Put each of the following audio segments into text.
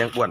ยังอ้วน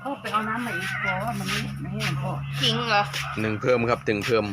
เขาไปเอาน้ำมาอีกพอว่ามันไม่ไม่ให้พอจริงเหรอ หนึ่งเพิ่มครับตึงเพิ่ม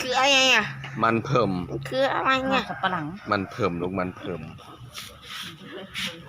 คืออะไรอะ มันเพิ่ม คืออะไรข้าเนี่วยสับปะหลังมันเพิ่มลูกมันเพิ่ม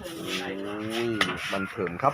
อุ้ยมันเพิ่มครับ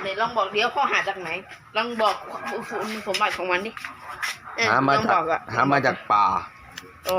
ไหนลองบอกเดี๋ยวข้อหาจากไหน ลองบอกคุณสมบัติของมันดิเออหามาลองจากบอกอะหามาจากป่า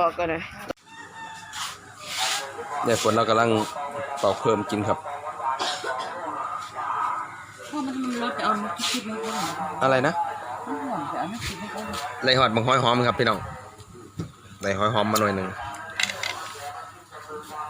บอกก็ได้เนี่ยฝนเรากำลังปอกเพิ่มกินครับเพราะมันมันรถจะเอาน้ำคิดไม่ได้อะไรนะมันห่วงจะเอาน้ำคิดไม่ได้ไรหอดบังห้อยหอมครับพี่น้องไรหอยหอมมาหน่อยหนึ่ง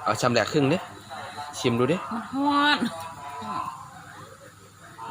เอาชำแหลกครึ่งดิชิมดูดิมันฮ้อน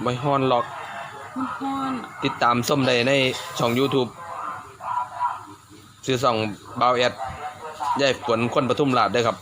ไม่ฮอนหรอก มันฮ้อนติดตามส้มได้ในช่อง YouTube ซื้อส่องเบาแอดยายฝนคนปทุมราชเด้วยครับ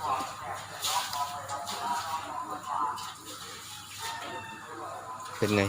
เป็นไง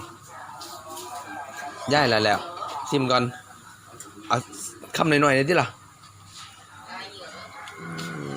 ย่ายแล้วแล้วชิมก่อนเอาคำหน่อยๆนี่ที่ล่ะ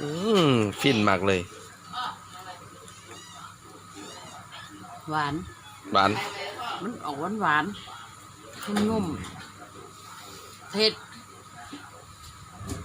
อืมฟินมากเลย หวาน หวาน มันออกหวานหวานๆนุ่มๆเผ็ด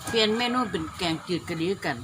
เปลี่ยนเมนูเป็นแกงจืดกระดีกัน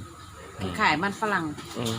คล้ายๆมันฝรั่งอืม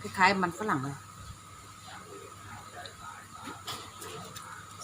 คล้ายๆมันฝรั่งเลย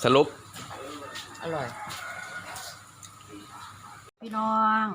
สรุป อร่อย พี่น้อง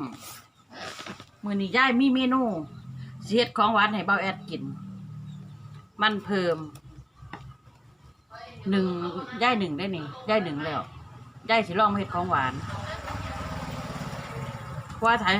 มือนี้ย่ายมีเมนูสิเฮ็ดของหวานให้เบาแอดกิน มันเพิ่มหนึ่งย่ายหนึ่งได้นี่ย่ายหนึ่งแล้วย่ายสิลองมาเฮ็ดของหวานเพราะว่าถ่าย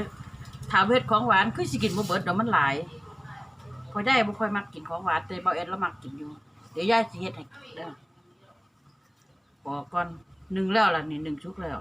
ถามเฮ็ดของหวานคือสิกินบ่เบิดเดี๋ยวมันหลายพอย่ายบ่ค่อยมักกินของหวานแต่เบาแอดแล้วมักกินอยู่ เดี๋ยวย่ายสิเฮ็ดให้เด้อ บอกก่อนหนึ่งแล้วล่ะนี่หนึ่งชุกแล้ว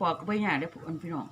ปอกก็ไปหยาได้พวกอันพี่น้อง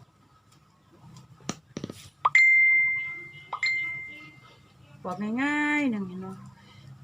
ปอกง่ายๆหนึ่งเห็นเนาะ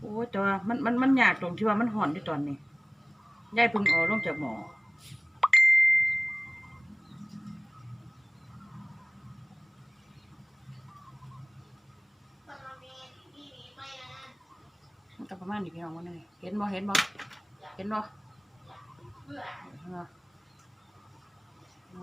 โอ้ยแต่ว่ามันมันมันยากตรงที่ว่ามันห่อนที่ตอนนี้ยายเพึ่งออกลงจากหมอ ประมาณนี้พี่น้องวันนี้เห็นบ่เห็นบ่เห็นบ่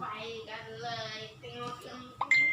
ไปกันเลยตียวเตียว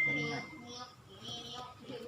เตียวเตียวเตียวเตียว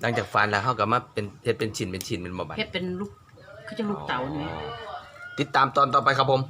หลังจากฟานแล้วเขาก็มาเป็นเฮ็ดเป็นชิ้นเป็นชิ้นเป็นบ่บัดเฮ็ดเป็นลูกคือจะลูกเต๋าเนี่ยติดตามตอนต่อไปครับผม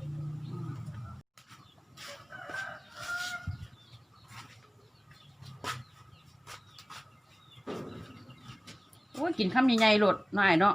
โอ้ย กินคำใหญ่ๆโลดหน่อยเนาะ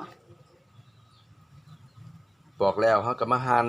บอกแล้วเขาก็มาหั่น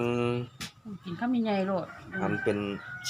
กินคำใหญ่ๆโลดหั่นเป็น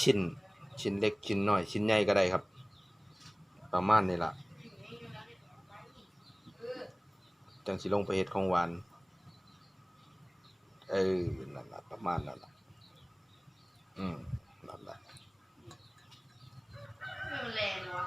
ชิ้น ชิ้นเล็กชิ้นน้อยชิ้นใหญ่ก็ได้ครับ ประมาณนี้ล่ะจังสิลงไปเฮ็ดของหวาน เออนั่นล่ะประมาณนั้นล่ะอืมนั่นล่ะ ไม่มันแรงวะ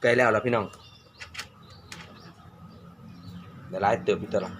ใกล้แล้วล่ะพี่น้องเดี๋ยวไล่เติมอีกตัวละ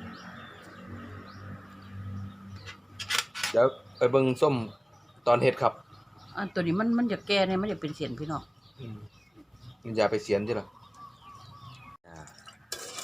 เดี๋ยวไปเบิ่งส้มตอนเฮ็ดครับ อันตัวนี้มันมันจะแก่เนี่ยมันจะเป็นเสียนพี่น้องมันอย่าไปเสียนที่ละอ่า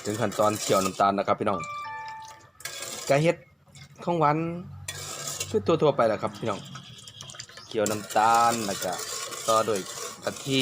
ถึงขั้นตอนเคี่ยวน้ำตาลนะครับ พี่น้องกะเฮ็ดของหวานคือตัวทั่วๆไปแหละครับ พี่น้องเคี่ยวน้ำตาลแล้วก็ต่อด้วยกะทิ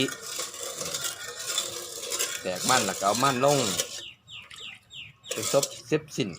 แตกมันแล้วก็เอามันลงเป็นซบเซบสิน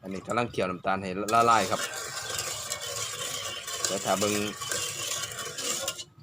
อันนี้กำลังเคี่ยวน้ำตาลให้ละลายครับเดี๋ยวถ้าเบิง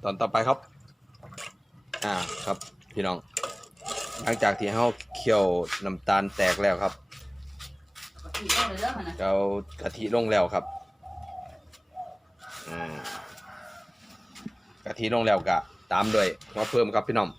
ตอนต่อไปครับ อ่าครับพี่น้อง หลังจากที่เฮาเคี่ยวน้ำตาลแตกแล้วครับเอากะทิลงแล้วครับอืมกะทิลงแล้วกะ ตามด้วยมาเพิ่มครับพี่น้อง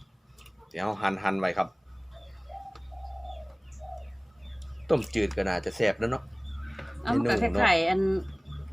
เดี๋ยวหั่นหั่นไว้ครับ ต้มจืดก็น่าจะแซ่บแล้วเนาะเอามันก็คล้ายๆอัน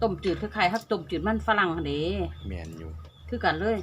ต้มจืดคล้ายๆครับต้มจืดมันฝรั่งหั่นเด้แม่นอยู่ คือกันเลย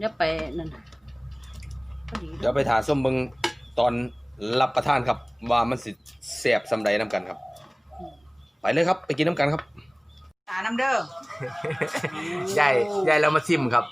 อย่าไปนั่นพอดีเดี๋ยวไปถาส้มเบิงตอนรับประทานครับ ว่ามันสิแสบสำใดน้ำกันครับ ไปเลยครับ ไปกินน้ำกันครับ ตาน้ำเด้อยายยายเรามาซิมครับ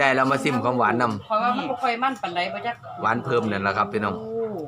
ยายเรามาซิมความหวานนเพราะว่ามันบ่ค่อยมันปานใดบ่จักำหวานเพิ่มนั่นแหละครับพี่น้อง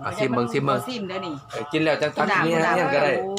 อะซิมเบิ่งซิมเบิ่ง ซิมเด้อนี่เอ้ยกินแล้วจังตักนี่ฮะเนี่ยก็ได้โอ้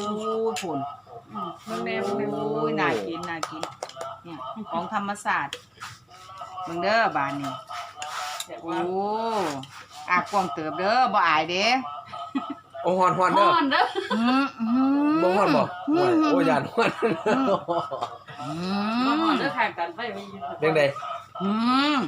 ยฝุ่นเบิ่งแน่เบิ่งแน่โอ้ยน่ากินน่ากินเนี่ยของธรรมศาสตร์เบิ่งเด้อบานนี่โอ้อากวางเติบเด้อบ่อายเด้โอ้ฮอนฮอนเด้อ ฮ้อนเด้อ อืมอืม บ่ฮอนบ่โอ้ยโอ้ยยานฮอนอืบ่ฮอมดเด้อทางกันไฟไว้อยู่เรื่องใดอืม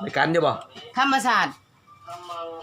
ไปกันอยู่บ่ธรรมศาสตร์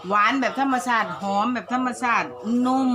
หวานแบบธรรมศาสตร์หอมแบบธรรมศาสตร์นุ่ม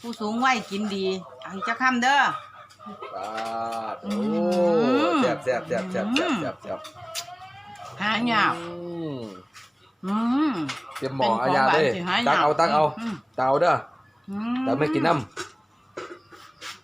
ผู้สูงวัยกินดีเอังจะคำเด้อ ปาดอืโอ้มแซ่บแซ่บแซ่บแซ่บแซ่บแซ่บแซ่บหายากอืมอืมเตรียมหมออาญาเด้เป็นของหวานสิหายาก ตักเอาตักเอาอืมตักเอาเด้อ อืแต่ไม่กินน้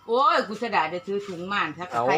โอ้ยกูจะได้จะซื้อถุงม่านทักำเอาไข่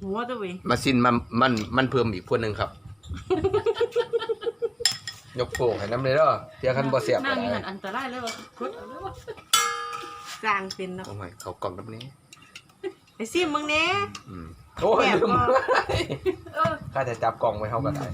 หัวตัวเว้ยมาซินมันมันมันเพิ่มอีกพวกหนึงครับ ยกโป่งให้น้ำเลยเด้อเทียคันบ่เสียบนั่งอยู่หันอันตรายเลยว่ะกดเอาเลยว่ะสร้างเป็นเนาะโอ้ยเขากล่องน้ำนี้ไปซิมมึงแหน่อืมโอ้ยแซ่บลืมบ่เออ ข้าจะจับกล่องไว้เฮาก็ได้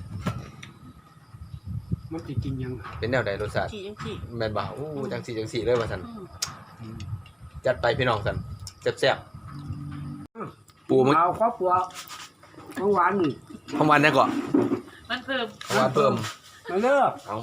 มันจะกินยังเป็นแนวใดรสชาติขี่จังขี่ แม่นบ่าโอ้จังสี่จังสี่เลยว่าซั่นอืมจัดไปพี่น้องซั่นแซ่บๆปูมันเอาครอบครัวเมื่อวานนี่ข้างวันเนี่ยก่อนมันเพิ่มข้างวันเพิ่มมาเลิกเอา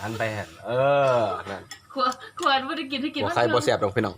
อันไปหั่นเออนั่นขวขวดบ่ได้กินให้กินหัวมันไข่เพิ่มบ่แซ่บดอกพี่น้อง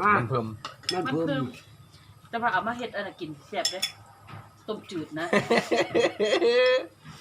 มามันเพิ่มมันมันเพิ่มเพิ่มแต่ว่าเอามาเฮ็ดอันน่ะกินแซ่บเด้ต้มจืดนะ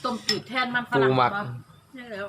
ต้มจืดแทนมันฝรั่งปูหมักเนาะใช่แล้ว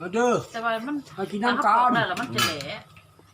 มาเด้อ แต่ว่ามันมากินถ้าน้ำเขากัปอกนได้แล้วมันจะแหล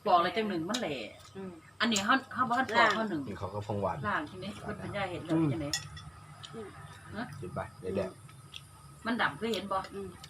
ปอกอะไรจังหนึ่งมันแหลอันนี้เขาเขาบ่ทันปอกเขาหนึ่งนี่เขาก็พงหวานล่างทีนี้มันเป็นยาเห็นแล้วจังได๋กินไปเดี๋ยวมันดำเคยเห็นบ่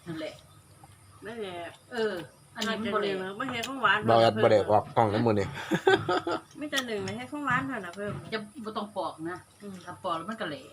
นั่นแหละ นั่นแหละเออ อันอันนี้นี้มันบ่บ่ได้เลยไม่ใช่ของหวานๆเราจะบ่ได้ออกกล้องน้ำมือนี่ไม่แต่หนึ่งไม่ใช่ของหวานเท่านั้นเพิ่มจะบ่ต้องปอกนะถ้าปอกแล้วมันก็แหละ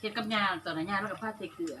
เฮ็ดกับยาตอนนั้นยาแล้วก็พาใส่เกลือ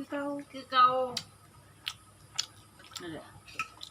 คือเก่าคือเก่านั่นแหละ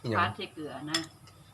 อิหยัฟางดใส่เกลือนะ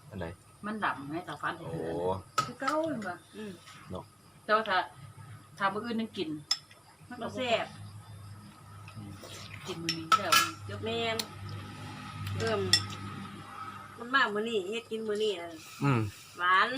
อันไหนมันดำไงแต่ฟาดใส่โอ้เกลือคือเก่าเห็นบ่อืมแต่ว่าถ้าถ้ามื้ออื่นนึงกิน มันก็บ่แซ่แซ่บบกินมื้อนี้แล้วเดี๋ยวแม่นเพิ่มมันมากมื้อนี้เฮ็ดกินมื้อนี้น่ะอืมหวาน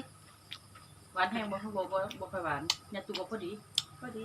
หวานแห้งบ่บ่บ่บ่ค่อยหวานยาตุก็พอดีพอดี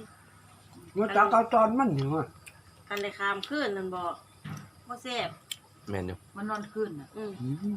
มันตักเอาตอนมันอยู่อะ กันได้คามคืนนั่นบ่บ่แซ่บแม่นอยู่มันนอนคืนน่ะ อืมอืม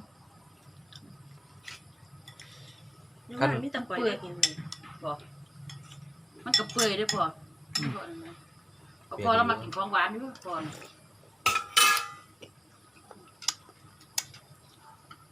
ยังคันว่ามีแตะปล่อยได้กินเลยบอกมันก็เปื่อยได้อพอพอนั่นนะพอเรามากินของหวานอยู่พอน่ะ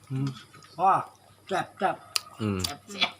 อืมพ่อแซ่บแซ่บอืม แซ่บแซ่บ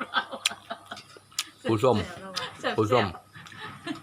ผู้ส้มแซ่บผู้ส้ม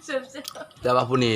แซ่บแซ่บแต่ว่าผู้นี้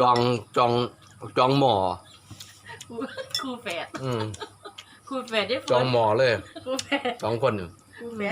จองจองจองหมอคู่คู่แฝดอืมคู่แฝดได้พจองหมอเลยคู่แฝดสองคนอยู่กูแม่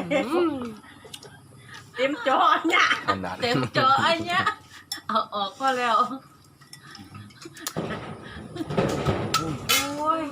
เต็มจอเนี่ยขนาดเต็มจออันเนี้ยเอาออกก็แล้ว โอ้ย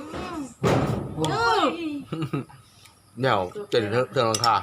โอ้ยเนี่ยเจ็ดเทืองหลังคา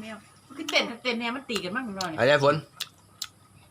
แมวคือเต้นกับเต้นเนี่ยมันตีกันมากหน่อย ไอ้ยายฝน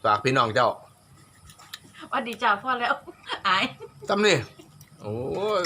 ฝากพี่น้องเจ้า ว่าดีจ้าพ่อแล้วอาย จำนี่โอ้ย